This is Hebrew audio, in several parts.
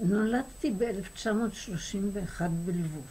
נולדתי ב-1931 בלבוב.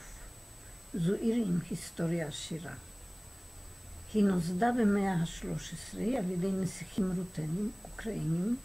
זו עיר עם היסטוריה עשירה. היא נוסדה במאה ה-13 על ידי נסיכים רוטנים, אוקראינים,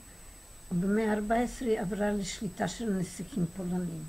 ובמאה ה-14 עברה לשליטה של נסיכים פולנים.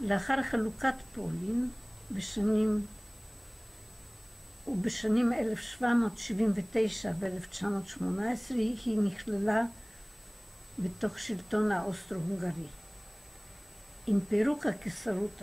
לאחר חלוקת פולין בשנים ובשנים 1779 ו-1918 היא נכללה בתוך שלטון האוסטרו-הונגרי. עם פירוק הקיסרות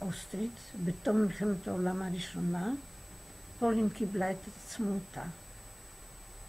האוסטרית בתום מלחמת העולם הראשונה, פולין קיבלה את עצמאותה.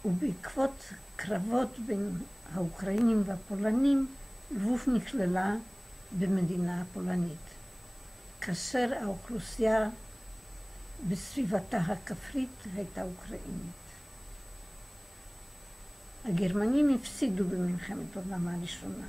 ובעקבות קרבות בין האוקראינים והפולנים, לבוב נכללה במדינה הפולנית. כאשר האוכלוסייה בסביבתה הכפרית הייתה אוקראינית. הגרמנים הפסידו במלחמת העולם הראשונה.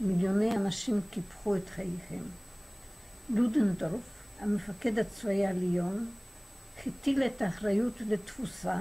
מיליוני אנשים קיפחו את חייהם. לודנדורף, המפקד הצבאי העליון, הטיל את האחריות לתפוסה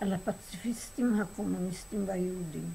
על הפציפיסטים הקומוניסטים והיהודים.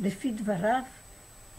לפי דבריו,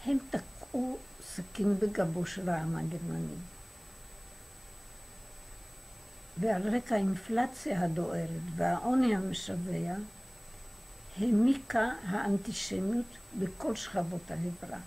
הם תקעו סכין בגבו של העם הגרמני. ועל רקע האינפלציה הדוהרת והעוני המשווע, העמיקה האנטישמיות בכל שכבות החברה.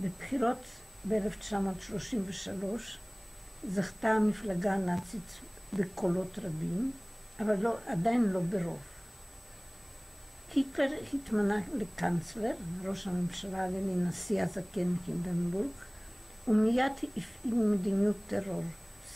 בבחירות ב-1933 זכתה המפלגה הנאצית בקולות רבים, אבל לא, עדיין לא ברוב. היטלר התמנה לקנצלר, ראש הממשלה ולנשיא הזקן הידנבורג, ומיד הפעיל מדיניות טרור,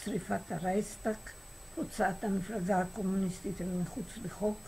שריפת הרייסטאק, הוצאת המפלגה הקומוניסטית אל מחוץ לחוק,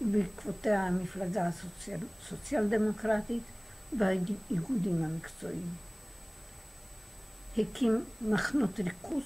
ובעקבותיה המפלגה הסוציאל, הסוציאל דמוקרטית והאיגודים המקצועיים. הקים מחנות ריכוז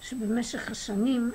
שבמשך השנים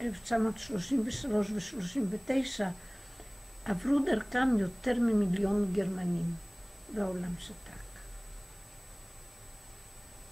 1933 ו-39 עברו דרכם יותר ממיליון גרמנים, והעולם שתק.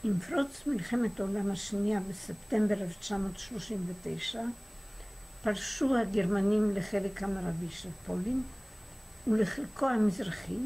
עם פרוץ מלחמת העולם השנייה בספטמבר 1939, פלשו הגרמנים לחלק המערבי של פולין ולחלקו המזרחי,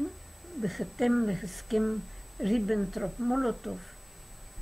בהתאם להסכם ריבנטרופ-מולוטוב,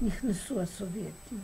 נכנסו הסובייטים.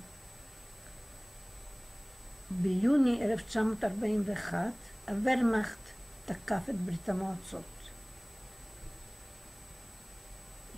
ביוני 1941 הוורמאכט תקף את ברית המועצות.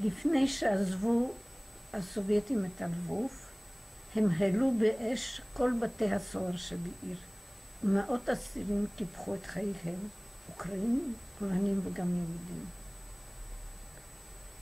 לפני שעזבו הסובייטים את הלבוב, הם העלו באש כל בתי הסוהר שבעיר. מאות אסירים קיפחו את חייהם, אוקראינים, פולנים וגם יהודים.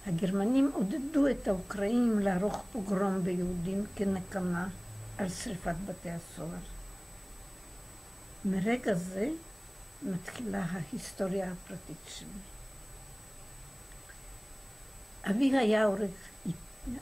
הגרמנים עודדו את האוקראינים לערוך פוגרום ביהודים כנקמה על שרפת בתי הסוהר. מרגע זה מתחילה ההיסטוריה הפרטית שלי. אבי היה עורך,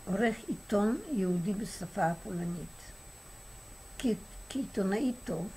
עורך עיתון יהודי בשפה הפולנית. כעיתונאי טוב,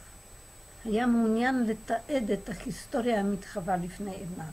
היה מעוניין לתעד את ההיסטוריה המתחווה לפני עיניו.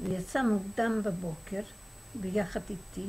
ויצא מוקדם בבוקר, ביחד איתי,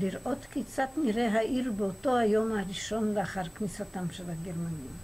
לראות כיצד נראה העיר באותו היום הראשון לאחר כניסתם של הגרמנים.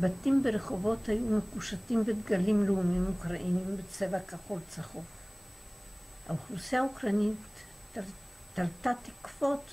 בתים ברחובות היו מקושטים בדגלים לאומיים אוקראינים בצבע כחול צחוף. האוכלוסייה האוקראינית תלתה תקוות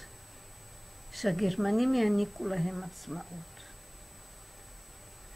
שהגרמנים יעניקו להם עצמאות.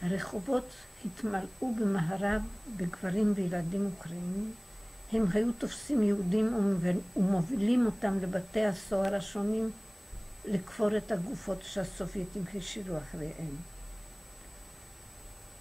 הרחובות התמלאו במהרב בגברים וילדים אוקראינים. הם היו תופסים יהודים ומובילים אותם לבתי הסוהר השונים לקבור את הגופות שהסובייטים השאירו אחריהם.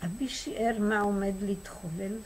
אבי שיער מה עומד להתחולל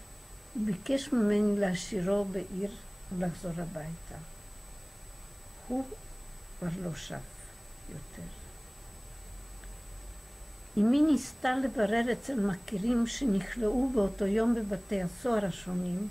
וביקש ממני להשאירו בעיר ולחזור הביתה. הוא כבר לא שב יותר. אמי ניסתה לברר אצל מכירים שנכלאו באותו יום בבתי הסוהר השונים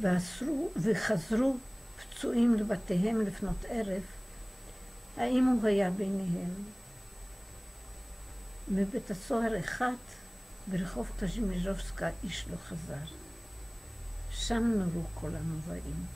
ואסרו, וחזרו פצועים לבתיהם לפנות ערב, האם הוא היה ביניהם. מבית הסוהר אחד ברחוב קז'ימיז'ובסקה איש לא חזר. שם נורו כל המובאים.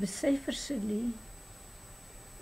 בספר שלי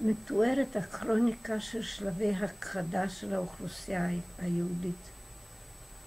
מתוארת הכרוניקה של שלבי הכחדה של האוכלוסייה היהודית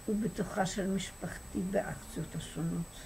ובתוכה של משפחתי באקציות השונות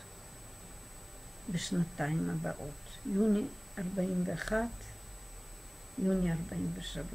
בשנתיים הבאות, יוני 41, יוני 43.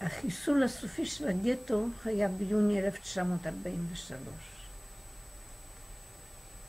החיסול הסופי של הגטו היה ביוני 1943.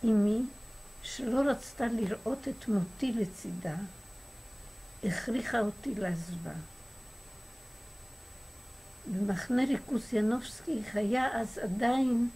אמי, שלא רצתה לראות את מותי לצידה, הכריחה אותי לעזבה. במחנה ריכוז ינובסקי היה אז עדיין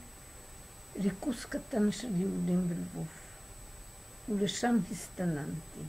ריכוז קטן של יהודים בלבוב, ולשם הסתננתי.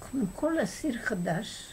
כמו כל אסיר חדש,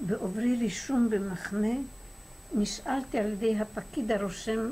בעוברי רישום במחנה, נשאלתי על ידי הפקיד הרושם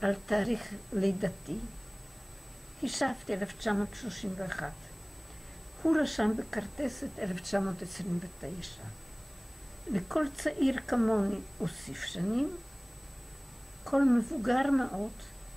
על תאריך לידתי. השבתי 1931. הוא רשם בכרטסת 1929. לכל צעיר כמוני הוסיף שנים, כל מבוגר מאוד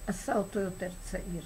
עשה אותו יותר צעיר,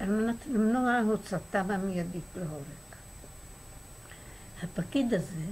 על מנת למנוע הוצאתם המיידית להורג. הפקיד הזה,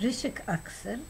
רישק אקסל,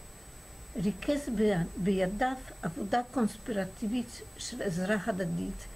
ריכז בידיו עבודה קונספירטיבית של עזרה הדדית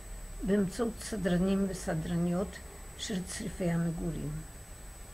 באמצעות סדרנים וסדרניות של צריפי המגורים.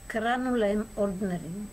קראנו להם אורדנרים.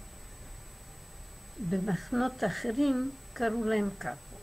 במחנות אחרים קראו להם קאפו.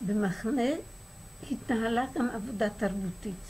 במחנה התנהלה גם עבודה תרבותית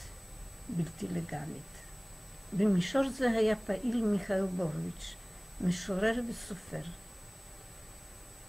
בלתי לגלית. במישור זה היה פעיל מיכאל בורוביץ', משורר וסופר.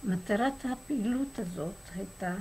מטרת הפעילות הזאת הייתה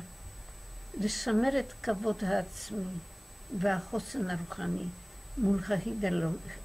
לשמר את כבוד העצמי והחוסן הרוחני מול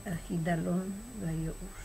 החידלון והייאוש.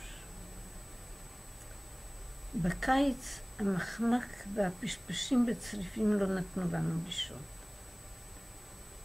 בקיץ המחנק והפשפשים בצריפים לא נתנו לנו לישון.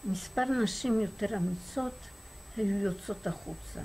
מספר נשים יותר אמיצות היו יוצאות החוצה.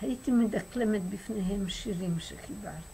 הייתי מדקלמת בפניהם שירים שחיברתי.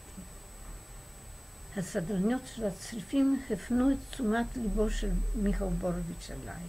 הסדרניות של הצריפים הפנו את תשומת ליבו של מיכאל בורוביץ' עליי.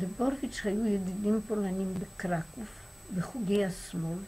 לבורוביץ' היו ידידים פולנים בקרקוף, בחוגי השמאל,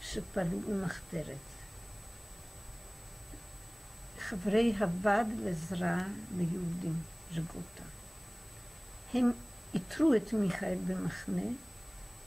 שפעלו במחתרת. חברי הוועד לעזרה ליהודים, ז'גוטה. הם איתרו את מיכאל במחנה,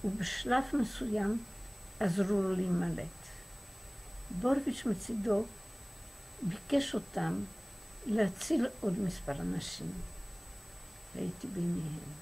ובשלב מסוים עזרו לו להימלט. בורוביץ' מצידו ביקש אותם להציל עוד מספר אנשים. והייתי ביניהם.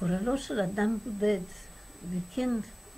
גורלו של אדם בודד, וכן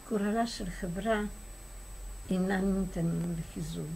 גורלה של חברה, אינם ניתנים לחיזוי.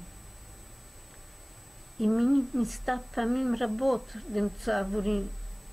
אמי ניסתה פעמים רבות למצוא עבורי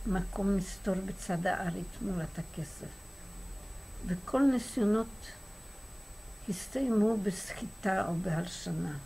מקום מסתור בצד הארץ תמורת הכסף, וכל ניסיונות הסתיימו בסחיטה או בהלשנה,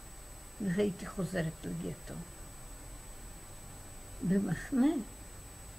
והייתי חוזרת לגטו. במחנה,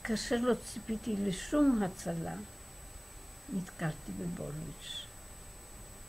כאשר לא ציפיתי לשום הצלה, נתקלתי בבורוביץ'.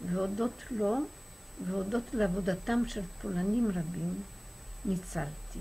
והודות לו, והודות לעבודתם של פולנים רבים, ניצלתי.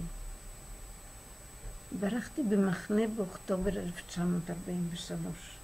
ברחתי במחנה באוקטובר 1943.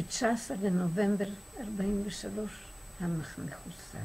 ב-19 לנובמבר 43 המחנה חוסל.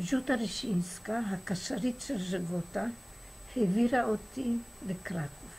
ז'וטה רישינסקה, הקשרית של ז'גוטה, העבירה אותי לקרקוף.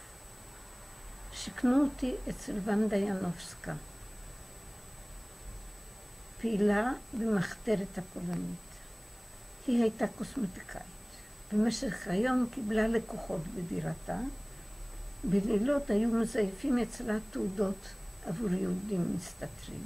שיכנו אותי אצל ונדה ינובסקה, פעילה במחתרת הפולנית. היא הייתה קוסמטיקאית. במשך היום קיבלה לקוחות בדירתה, בלילות היו מזייפים אצלה תעודות עבור יהודים מסתתרים.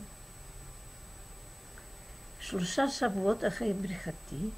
שלושה שבועות אחרי בריחתי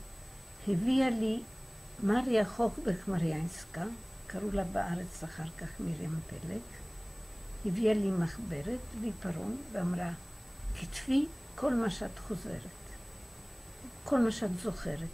הביאה לי מריה חוקבק מריאנסקה, קראו לה בארץ אחר כך מרים פלג, הביאה לי מחברת ועיפרון ואמרה, כתבי כל מה שאת חוזרת, כל מה שאת זוכרת.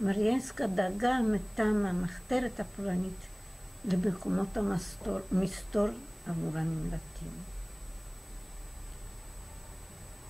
מריאנסקה דאגה מטעם המחתרת הפולנית למקומות המסתור עבור הנמלטים.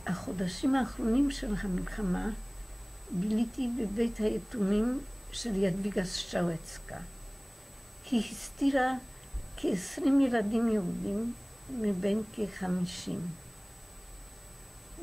החודשים האחרונים של המלחמה ביליתי בבית היתומים של ידוויגה שצ'אווצקה. היא הסתירה כ-20 ילדים יהודים מבין כ-50.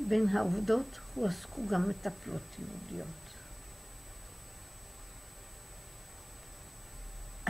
בין העובדות הועסקו גם מטפלות יהודיות.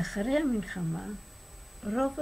אחרי המלחמה, רוב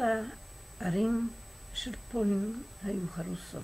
הערים של פולין היו הרוסות.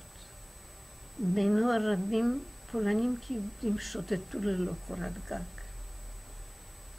בני נוער רבים, פולנים כיהודים, שוטטו ללא קורת גג.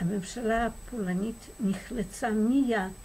הממשלה הפולנית נחלצה מיד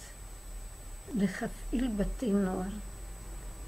להפעיל בתי נוער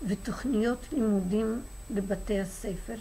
ותוכניות לימודים לבתי הספר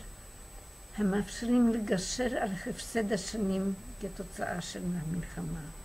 המאפשרים לגשר על הפסד השנים כתוצאה של המלחמה.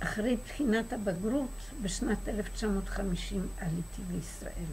אחרי בחינת הבגרות בשנת 1950 עליתי לישראל.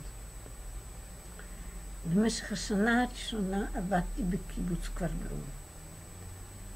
במשך השנה הראשונה עבדתי בקיבוץ כפר בלום.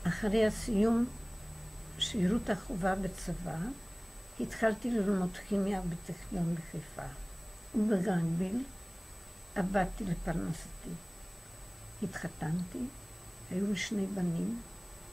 אחרי הסיום שירות החובה בצבא, התחלתי ללמוד כימיה בטכניון בחיפה, ובגנביל עבדתי לפרנסתי. התחתנתי, היו לי שני בנים,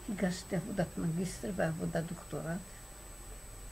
הגשתי עבודת מגיסטר ועבודת דוקטורט,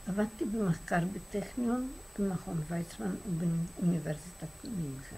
עבדתי במחקר בטכניון, במכון ויצמן ובאוניברסיטת מינכן.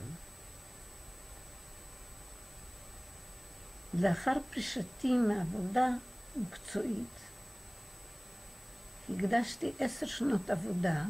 לאחר פרישתי מעבודה מקצועית, הקדשתי עשר שנות עבודה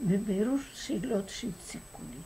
בבירור שאלות שהציקו לי.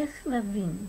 איך להבין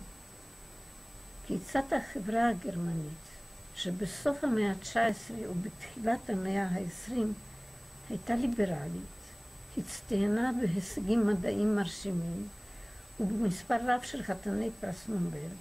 כיצד החברה הגרמנית, שבסוף המאה ה-19 ובתחילת המאה ה-20 הייתה ליברלית, הצטיינה בהישגים מדעיים מרשימים ובמספר רב של חתני פרס נובל,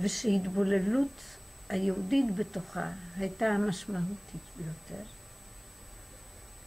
ושהתבוללות היהודית בתוכה הייתה המשמעותית ביותר.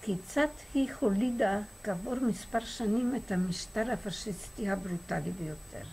כיצד היא הולידה כעבור מספר שנים את המשטר הפשיסטי הברוטלי ביותר.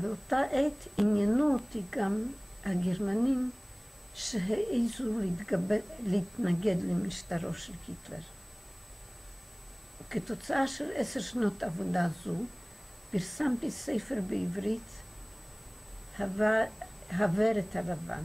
באותה עת עניינו אותי גם הגרמנים שהעזו להתגבר, להתנגד למשטרו של היטלר. וכתוצאה של עשר שנות עבודה זו, פרסמתי ספר בעברית, הוורת הלבן,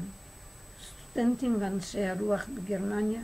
סטודנטים ואנשי הרוח בגרמניה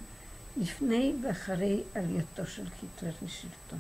לפני ואחרי עלייתו של היטלר לשלטון.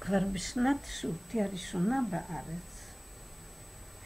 כבר בשנת שהותי הראשונה בארץ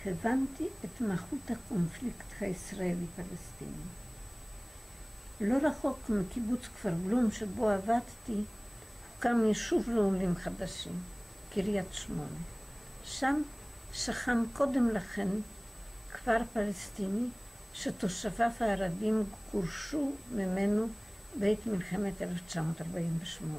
הבנתי את מהות הקונפליקט הישראלי-פלסטיני. לא רחוק מקיבוץ כפר בלום שבו עבדתי, הוקם יישוב לעולים חדשים, קריית שמונה. שם שכן קודם לכן כפר פלסטיני שתושביו הערבים גורשו ממנו בעת מלחמת 1948.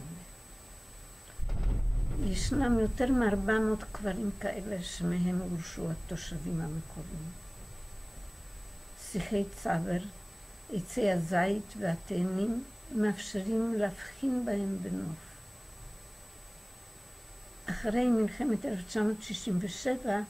ישנם יותר מ-400 כפרים כאלה שמהם גורשו התושבים המקוריים. שיחי צבר, עצי הזית והתאנים מאפשרים להבחין בהם בנוף. אחרי מלחמת 1967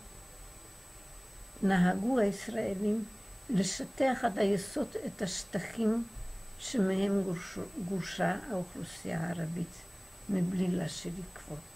נהגו הישראלים לשטח עד היסוד את השטחים שמהם גורשה האוכלוסייה הערבית מבלי להשאיר עקבות.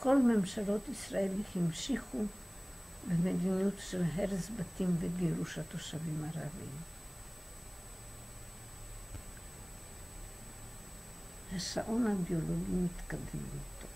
כל ממשלות ישראל המשיכו במדיניות של הרס בתים וגירוש התושבים הערביים. השעון הביולוגי מתקדם איתו.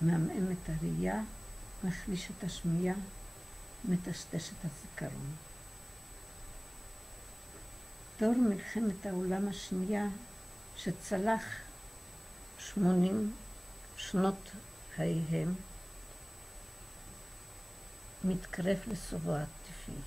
מעמעם את הראייה, מחליש את השמיעה, מטשטש את הזיכרון. דור מלחמת העולם השנייה שצלח שמונים שנות חייהם מתקרב לסובו הטבעי.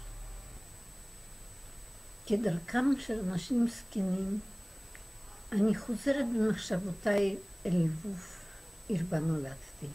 כדרכם של אנשים זקנים, אני חוזרת במחשבותיי אל לבוב, עיר בה נולדתי.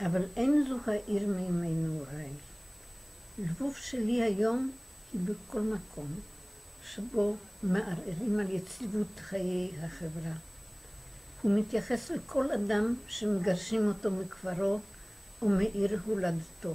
אבל אין זו העיר מימי נעוריי. לבוב שלי היום היא בכל מקום שבו מערערים על יציבות חיי החברה. הוא מתייחס לכל אדם שמגרשים אותו מכפרו או מעיר הולדתו.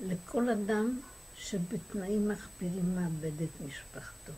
לכל אדם שבתנאים מחפירים מאבד את משפחתו.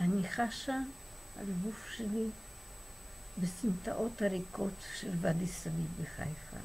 אני חשה על גוף שלי בסמטאות הריקות של ואדי סביב בחיפה.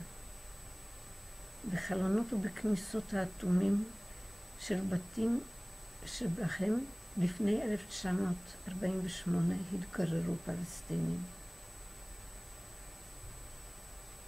בחלונות ובכניסות האטומים של בתים שבהם לפני 1948 התגררו פלסטינים.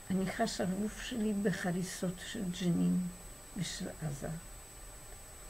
אני חש על גוף שלי בחריסות של ג'נין ושל עזה,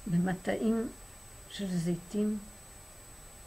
במטעים של זיתים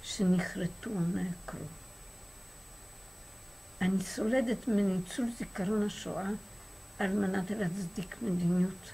שנכרתו ונעקרו. אני סולדת מניצול זיכרון השואה על מנת להצדיק מדיניות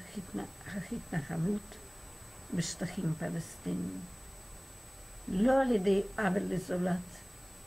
ההתנחלות בשטחים פלסטיניים. לא על ידי עוול לזולת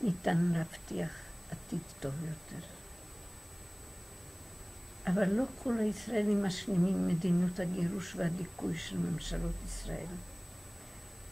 ניתן להבטיח עתיד טוב יותר. אבל לא כל הישראלים משלימים מדיניות הגירוש והדיכוי של ממשלות ישראל.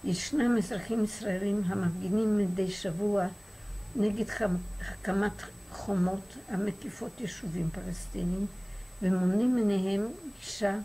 ישנם אזרחים ישראלים המפגינים מדי שבוע נגד הקמת חומות המקיפות יישובים פלסטינים ומונעים מניהם גישה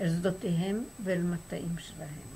אל שדותיהם ואל מטעים שלהם.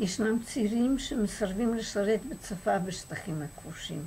ישנם צעירים שמסרבים לשרת בצבא בשטחים הכבושים.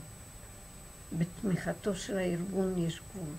בתמיכתו של הארגון יש גבול,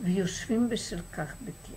ויושבים בשל כך בכלא.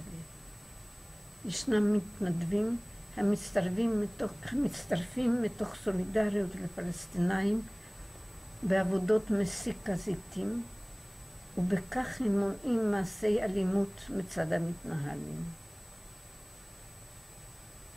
ישנם מתנדבים המצטרפים מתוך, המצטרפים מתוך סולידריות לפלסטינאים בעבודות מסיק הזיתים, ובכך הם מונעים מעשי אלימות מצד המתנהלים.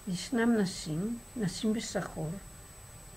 ישנם נשים, נשים בשחור,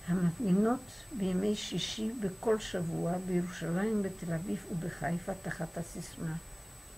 המפגינות בימי שישי בכל שבוע בירושלים, בתל אביב ובחיפה תחת הסיסמה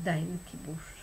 די לכיבוש.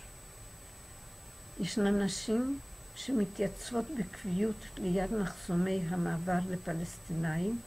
ישנן נשים שמתייצבות בקביעות ליד מחסומי המעבר לפלסטינאים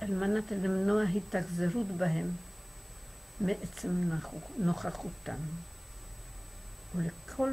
על מנת למנוע התאכזרות בהם מעצם נוכחותם. ולכל,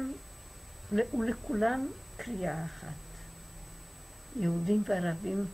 ולכולם קריאה אחת. יהודים וערבים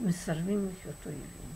מסרבים לחיות אויבים.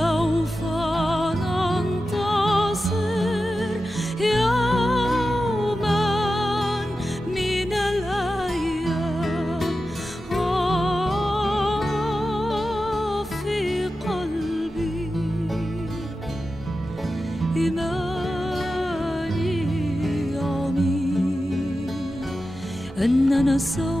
dinosaur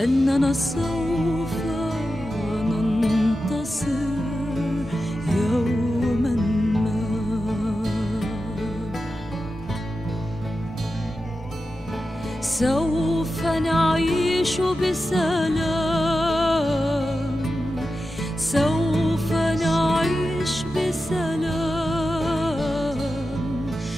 أننا سوف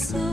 so